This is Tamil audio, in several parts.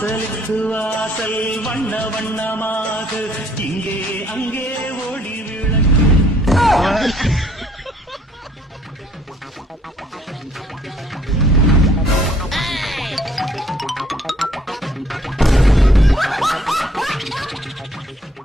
வாசலுக்கு வாசல் வண்ண வண்ணமாக இங்கே அங்கே ஓடி விளக்கு.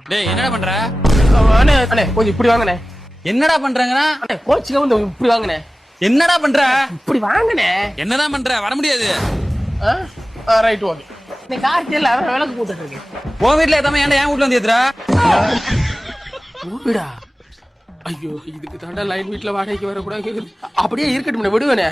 டேய் என்னடா பண்ற? அண்ணே அண்ணே கொஞ்சம் இப்படி வாங்கண்ணே. என்னடா பண்றாங்கண்ணா? அண்ணே கோச்சுக்க வந்து இப்படி வாங்கண்ணே. என்னடா பண்ற? இப்படி வாங்கண்ணே. என்னதான் பண்ற? வர முடியாது. ரைட் ஓகே இந்த கார்த்தியில் அவன் விளக்கு போட்டுட்டு இருக்கு. உன் வீட்டுல ஏத்தாம ஏன்டா என் வீட்டுல வந்து ஏத்துறா? வீடா ஐயோ இதுக்கு தாண்டா லைன் வீட்ல வாடகைக்கு வரக்கூடாது. அப்படியே இருக்கட்டும் விடுவேனே.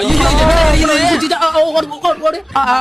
ஐயோ, என்னடா இருக்குது?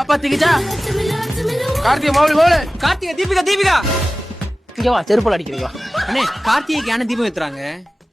பத்திக்கிச்சா? கார்த்திகை மௌலி மௌலி கார்த்திகா தீபிகா தீபிகா. இங்க வா செருப்பல் அடிக்கிறீங்க அண்ணே கார்த்திகைக்கு ஏன தீபம் ஏத்துறாங்க?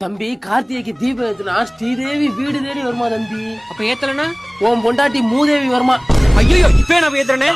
தம்பி கார்த்திகைக்கு தீபம் ஏத்துனா ஸ்ரீதேவி வீடு தேடி வருமா தம்பி? அப்ப ஏத்தலனா உன் பொண்டாட்டி மூதேவி வருமா? ஐயோ இப்ப நான் ஏத்துறனே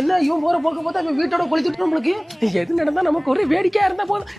என்ன இவன் போற போக்க பார்த்தா அவன் வீட்டோட கொளுத்திட்டு நம்மளுக்கு? எது நடந்தா நமக்கு ஒரே வேடிக்கையா இருந்தா போதும்.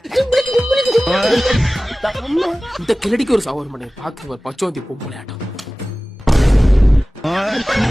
இந்த கிளடிக்கு ஒரு சவர் பண்ணி பாத்து ஒரு பச்சோந்தி பொம்பளையாட்டம்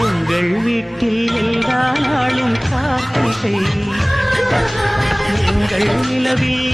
உங்கள் வீட்டில் எல்லா நாளும் எங்கள் நிலவில்